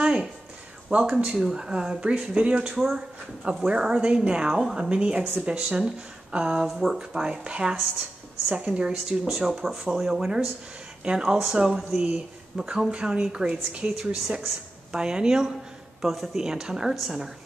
Hi, welcome to a brief video tour of Where Are They Now, a mini exhibition of work by past secondary student show portfolio winners and also the Macomb County grades K through 6 biennial, both at the Anton Art Center.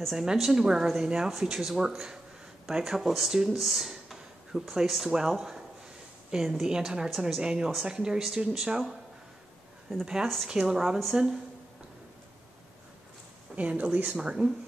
As I mentioned, Where Are They Now features work by a couple of students who placed well in the Anton Art Center's annual secondary student show in the past, Kela Robinson and Elise Martin.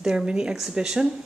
Their mini exhibition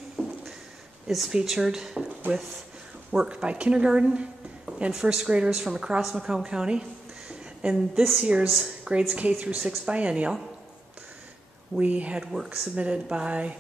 is featured with work by kindergarten and first graders from across Macomb County. In this year's grades K through 6 biennial, we had work submitted by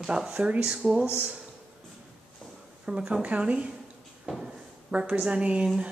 about 30 schools from Macomb County, representing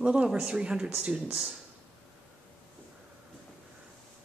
a little over 300 students.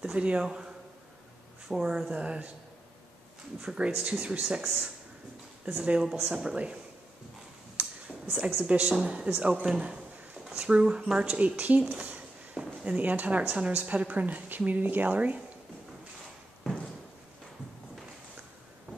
The video for the for grades 2 through 6 is available separately. This exhibition is open through March 18th in the Anton Art Center's Petitpren Community Gallery.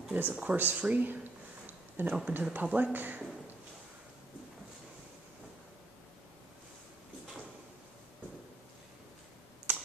It is, of course, free and open to the public.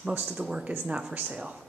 Most of the work is not for sale.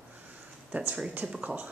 That's very typical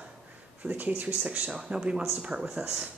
for the K through 6 show. Nobody wants to part with this.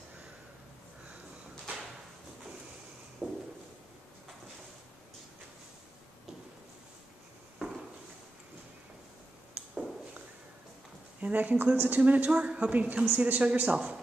And that concludes the two minute tour. Hope you can come see the show yourself.